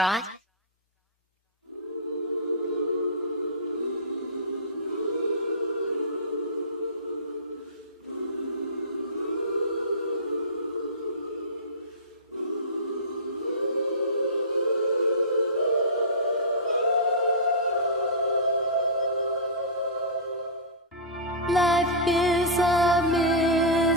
right?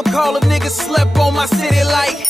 Up call if niggas slept on my city like.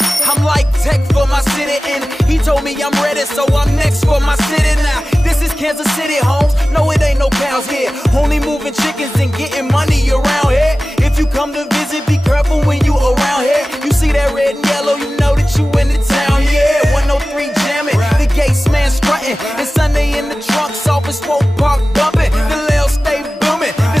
I'm like tech for my city, and he told me I'm ready, so I'm next for my city now. This is Kansas City, homes. No, it ain't no cows here. Only moving chickens and getting money around here. If you come to visit, be careful when you around here. You see that red and yellow, you know that you in the town, yeah. 103 jamming, the gates man strutting, and Sunday in the trunk, soft and smoke park bumping. The Lil stay booming, the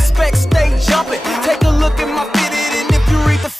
specs stay jumping. Take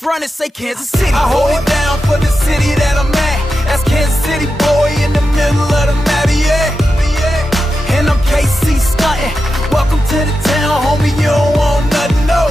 front, it say Kansas City. I hold it down for the city that I'm at. That's Kansas City boy in the middle of the map, yeah. And I'm KC stunting. Welcome to the town, homie. You don't want nothing, no.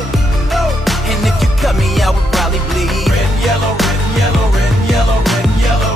And if you cut me, I would probably bleed. Red yellow, red yellow, red yellow, red yellow.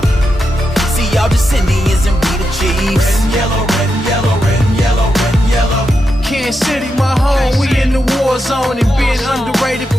See, y'all just Indians and we the Chiefs. Red yellow, red yellow, red yellow, red yellow. Kansas City, my home, we in the war zone and been underrated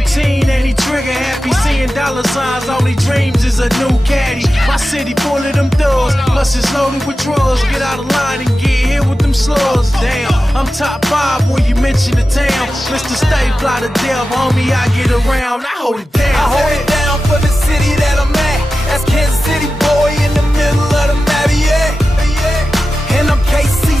14 and he trigger happy, seeing dollar signs. He dreams is a new caddy. My city full of them thugs, plus it's loaded with drugs. Get out of line and get hit with them slugs. Damn, I'm top five when you mention the town. Mr. Stay fly to death, homie, I get around. I hold it down. I hold it down for the city that I'm at. That's Kansas City boy in the middle of the map, yeah. And I'm KC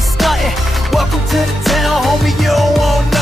stunting. Welcome to the town, homie. You don't want nothing,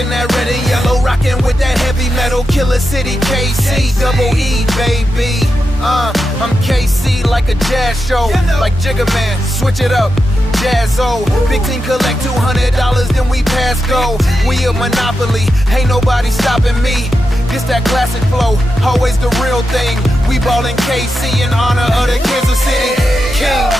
yellow. That red and yellow, rocking with that heavy metal. Killer City, KC, double E, baby. Uh, I'm KC like a jazz show, like Jigga Man, switch it up. Jazzo, big team collect two hundred dollars, then we pass go. We a monopoly, ain't nobody stopping me. This that classic flow, always the real thing. We ballin' KC in honor of the Kansas City Kings.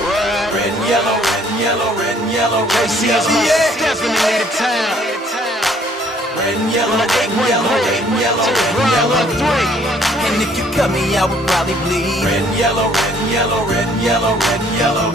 Red and yellow, red and yellow, red and yellow, red and yellow. most definitely the town. Red and yellow, red and yellow, red and yellow, red and yellow. three. And if you cut me, I would probably bleed. Red and yellow, red and yellow, red and yellow, red and yellow.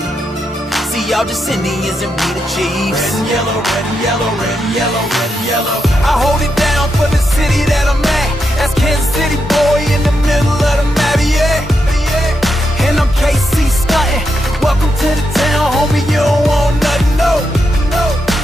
See, y'all just Indians and we the Chiefs. Red and yellow, red and yellow, red and yellow, red and yellow. I hold it down for the city that I'm at. That's Kansas City boy in the middle of the map, yeah. And I'm KC stunting. Welcome to the town, homie. You don't want nothing, no.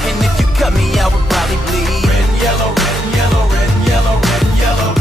And if you cut me, I would probably bleed. Red and yellow, red and yellow, red and yellow, red and yellow.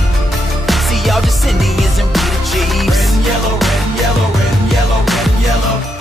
See, y'all just Indians and we the Chiefs. Red and yellow, red and yellow, red and yellow, red and yellow.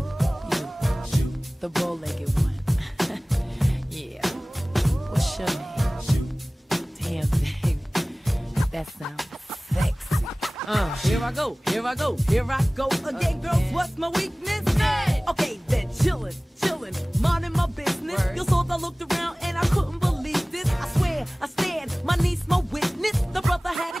Uh, here I go, here I go, here I go again, uh. girls. What's my weakness? Hey. Okay, then chillin', chillin', minding my business. Your You I looked around and I couldn't believe this. I swear, I stand, my niece, my witness. The brother had a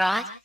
right?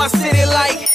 My city like.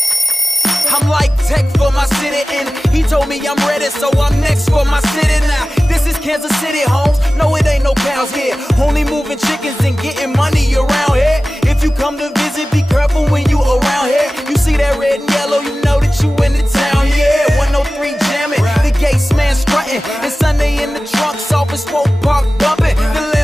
I'm like tech for my city, and he told me I'm ready, so I'm next for my city now. This is Kansas City, homes. No, it ain't no cows here. Only moving chickens and getting money around here. If you come to visit, be careful when you around here. You see that red and yellow, you know that you in the town, yeah. 103 jamming, the gates man strutting, and Sunday in the trunks, office smoke park bumping. The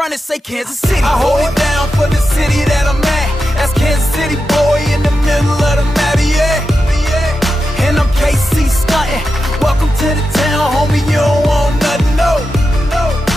front, it say Kansas City. I hold it down for the city that I'm at. That's Kansas City, boy, in the middle of the map, yeah. And I'm KC stunting. Welcome to the town, homie. You don't want nothing, no.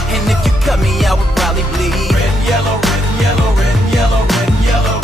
And if you cut me, I would probably bleed. Red and yellow, red and yellow, red and yellow, red and yellow.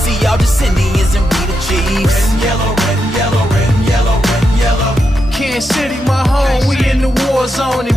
See, y'all just Indians and we the Chiefs. Red and yellow, red and yellow, red and yellow, red and yellow. Kansas City, my home, we in the war zone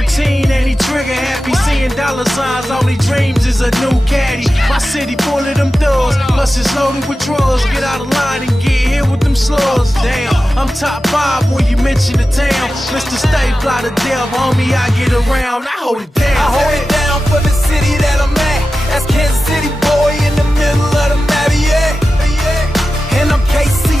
14, and he trigger happy. Seeing dollar signs, all he dreams is a new caddy. My city full of them thugs, plus loaded with drugs. Get out of line and get hit with them slugs. Damn, I'm top five when you mention the town. Mr. Stay Fly the Dev, homie, I get around. I hold it down. I hold it down for the city that I'm at. That's Kansas City, boy, in the middle of the map, yeah. And I'm KC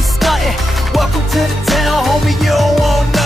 stunting. Welcome to the town, homie. You don't want nothing,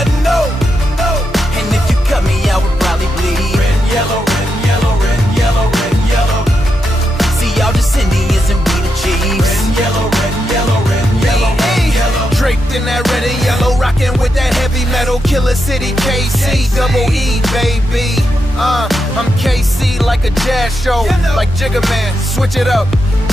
in that red and yellow, rocking with that heavy metal, Killer City KC, double E, baby. Uh, I'm KC like a jazz show, like Jigga Man, switch it up.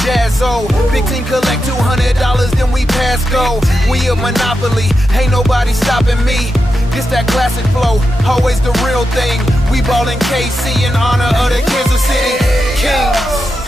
Jazzo, big team collect two hundred dollars, then we pass go. We a monopoly, ain't nobody stopping me. This that classic flow, always the real thing. We ballin' KC in honor of the Kansas City Kings.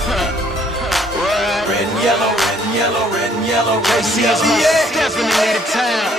Red and yellow, and yellow, red and yellow, red and yellow. most definitely the town.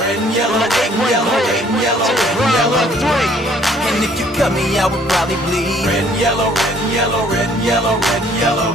Red and yellow, red and yellow, red and yellow, red and yellow. And if you cut me, I would probably bleed. Red and yellow, red and yellow, red and yellow, red and yellow.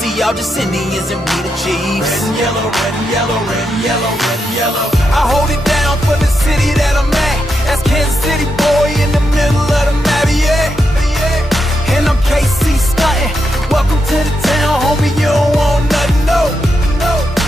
See, y'all just Indians and we the Chiefs. Red and yellow, red and yellow, red and yellow, red and yellow. I hold it down for the city that I'm at. That's Kansas City, boy, in the middle of the map, yeah. And I'm KC stunting. Welcome to the town, homie. You don't want nothing, no.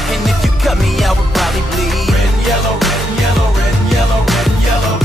And if you cut me, I would probably bleed. Red and yellow, red and yellow, red and yellow, red and yellow.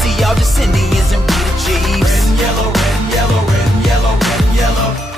See, y'all just Indians and we the Chiefs. Red and yellow, red and yellow, red and yellow, red and yellow.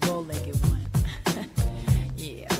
the bow-legged one. yeah.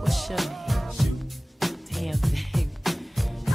What's your name? Damn thing.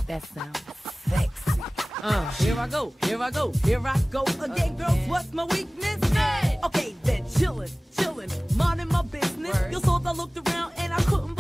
That sounds sexy. Uh, here I go, here I go, here I go again, okay. girls. What's my weakness? Hey. Okay, then chillin', chillin', minding my business. Word. You I looked around and I couldn't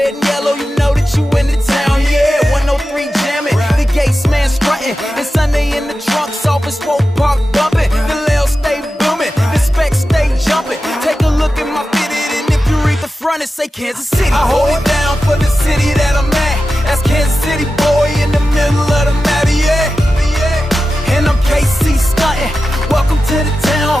yellow, you know that you in the town, yeah. 103 jamming, the gates man strutting And Sunday in the trunks, office woke park bumping. The Lil stay booming, the specs stay jumping. Take a look at my fitted and if you read the front it say Kansas City I hold it down for the city that I'm at. That's Kansas City boy in the middle of the map, yeah. And I'm KC stunting. Welcome to the town,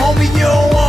homie, you don't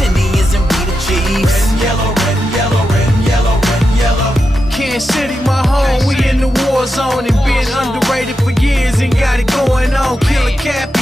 us Indians and Rita the Red and yellow, red and yellow, red and yellow, red and yellow. Kansas City, my home, we in the war zone and been underrated for years and got it going on. Killer cap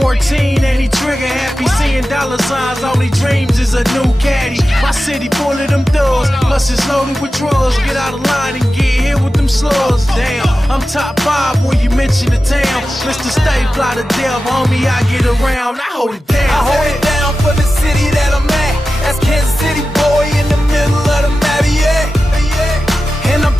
14 and he trigger happy. Seeing dollar signs, all he dreams is a new caddy. My city full of them thugs, Must it's loaded with drugs. Get out of line and get here with them slugs. Damn, I'm top five when you mention the town. Mr. Stay fly the devil, homie, I get around. I hold it down. I hold it down for the city that I'm at. That's Kansas City boy in the middle of the map, yeah. And I'm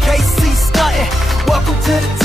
KC stunting. Welcome to the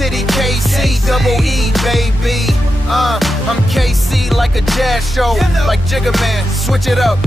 City KC, double E, baby. Uh, I'm KC like a jazz show, like Jigga Man, switch it up.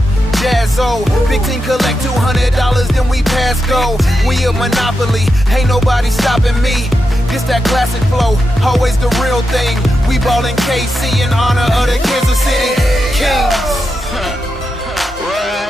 jazz Jazzo, big team collect $200, then we pass go. We a monopoly, ain't nobody stopping me. It's that classic flow, always the real thing. We ballin' KC in honor of the Kansas City Kings.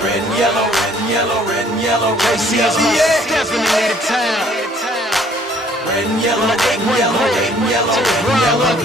Red and yellow, red and yellow, red and yellow, KC is most definitely the town. Red and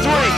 three.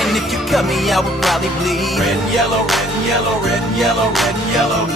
And if you cut me, I would probably bleed. Red yellow, red yellow, red yellow, red yellow.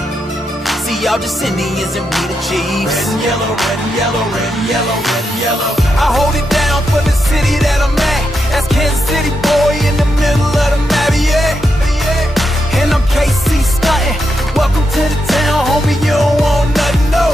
See, y'all just Indians and we the Chiefs. Red yellow, red yellow, red yellow, red yellow. I hold it down for the city that I'm at. That's Kansas City boy in the middle of the map, yeah. And I'm KC stunting. Welcome to the town, homie. You don't want nothing, no.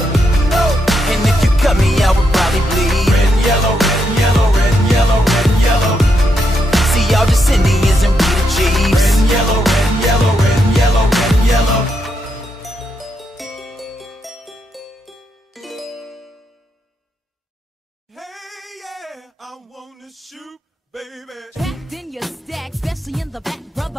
no. And if you cut me, I would probably bleed. Yellow, red yellow, red yellow, red yellow. See, y'all just Indians and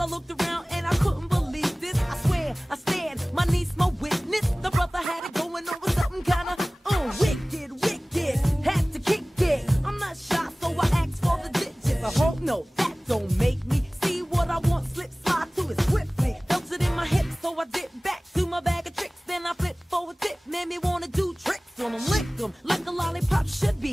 I looked around and I couldn't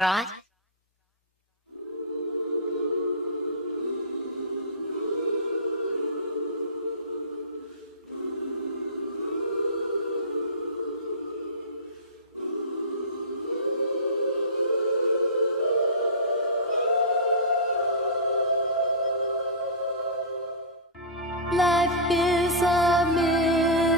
Right?